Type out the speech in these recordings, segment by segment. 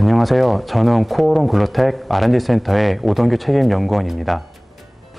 안녕하세요. 저는 코오롱 글로텍 R&D 센터의 오동규 책임 연구원입니다.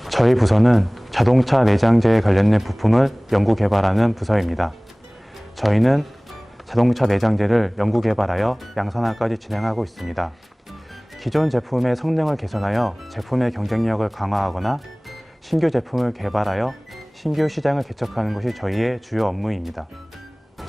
저희 부서는 자동차 내장재에 관련된 부품을 연구 개발하는 부서입니다. 저희는 자동차 내장재를 연구 개발하여 양산화까지 진행하고 있습니다. 기존 제품의 성능을 개선하여 제품의 경쟁력을 강화하거나 신규 제품을 개발하여 신규 시장을 개척하는 것이 저희의 주요 업무입니다.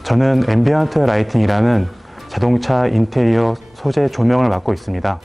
저는 앰비언트 라이팅이라는 자동차 인테리어 소재 조명을 맡고 있습니다.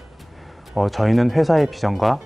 어, 저희는 회사의 비전과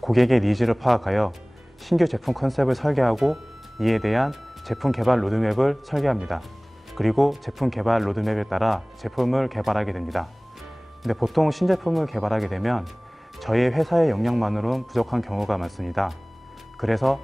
고객의 니즈를 파악하여 신규 제품 컨셉을 설계하고 이에 대한 제품 개발 로드맵을 설계합니다. 그리고 제품 개발 로드맵에 따라 제품을 개발하게 됩니다. 근데 보통 신제품을 개발하게 되면 저희 회사의 역량만으로는 부족한 경우가 많습니다. 그래서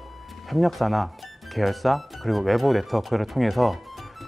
협력사나 계열사 그리고 외부 네트워크를 통해서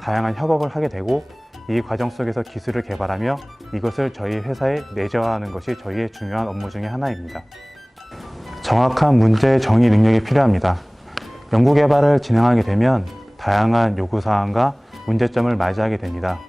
다양한 협업을 하게 되고 이 과정 속에서 기술을 개발하며 이것을 저희 회사에 내재화하는 것이 저희의 중요한 업무 중의 하나입니다. 정확한 문제 정의 능력이 필요합니다. 연구 개발을 진행하게 되면 다양한 요구 사항과 문제점을 맞이하게 됩니다.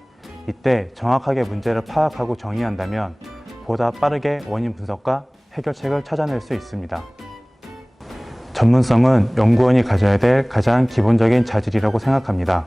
이때 정확하게 문제를 파악하고 정의한다면 보다 빠르게 원인 분석과 해결책을 찾아낼 수 있습니다. 전문성은 연구원이 가져야 될 가장 기본적인 자질이라고 생각합니다.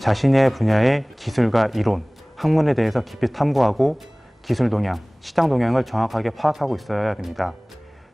자신의 분야의 기술과 이론, 학문에 대해서 깊이 탐구하고 기술 동향, 시장 동향을 정확하게 파악하고 있어야 됩니다.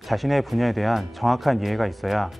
자신의 분야에 대한 정확한 이해가 있어야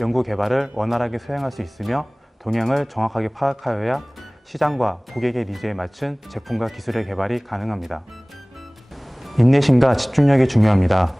연구 개발을 원활하게 수행할 수 있으며 동향을 정확하게 파악하여야 시장과 고객의 니즈에 맞춘 제품과 기술의 개발이 가능합니다. 인내심과 집중력이 중요합니다.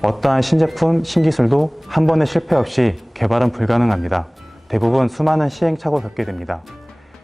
어떠한 신제품, 신기술도 한 번의 실패 없이 개발은 불가능합니다. 대부분 수많은 시행착오를 겪게 됩니다.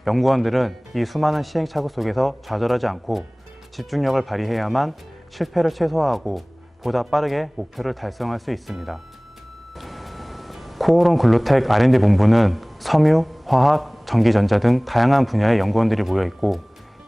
연구원들은 이 수많은 시행착오 속에서 좌절하지 않고 집중력을 발휘해야만 실패를 최소화하고 보다 빠르게 목표를 달성할 수 있습니다. 코오롱 글로텍 R&D 본부는 섬유, 화학, 전기전자 등 다양한 분야의 연구원들이 모여 있고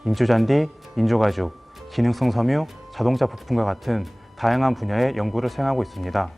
인조잔디, 인조가죽, 기능성 섬유, 자동차 부품과 같은 다양한 분야의 연구를 수행하고 있습니다.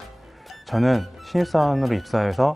저는 신입사원으로 입사해서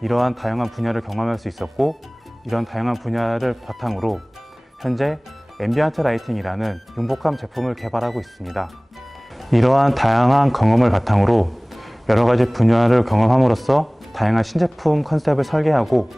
이러한 다양한 분야를 경험할 수 있었고 이런 다양한 분야를 바탕으로 현재 앰비언트 라이팅이라는 융복함 제품을 개발하고 있습니다. 이러한 다양한 경험을 바탕으로 여러 가지 분야를 경험함으로써 다양한 신제품 컨셉을 설계하고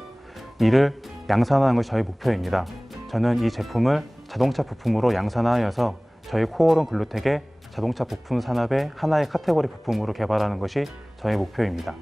이를 양산화하는 것이 저희 목표입니다. 저는 이 제품을 자동차 부품으로 양산화하여서 저희 코어론 글루텍의 자동차 부품 산업의 하나의 카테고리 부품으로 개발하는 것이 저희 목표입니다.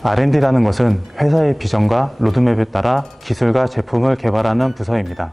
R&D라는 것은 회사의 비전과 로드맵에 따라 기술과 제품을 개발하는 부서입니다.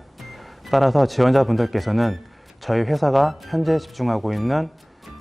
따라서 지원자분들께서는 저희 회사가 현재 집중하고 있는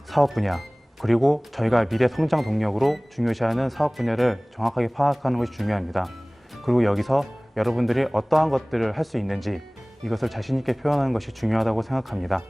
사업 분야, 그리고 저희가 미래 성장 동력으로 중요시하는 사업 분야를 정확하게 파악하는 것이 중요합니다. 그리고 여기서 여러분들이 어떠한 것들을 할 수 있는지 이것을 자신있게 표현하는 것이 중요하다고 생각합니다.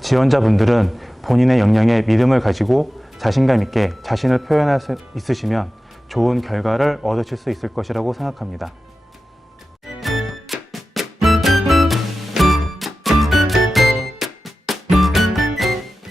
지원자분들은 본인의 역량에 믿음을 가지고 자신감 있게 자신을 표현할 수 있으시면 좋은 결과를 얻으실 수 있을 것이라고 생각합니다.